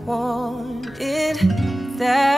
I want that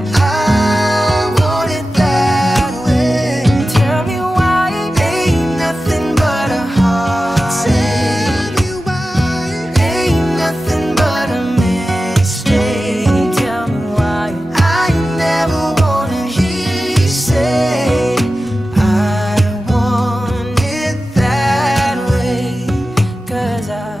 I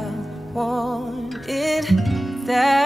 wanted that.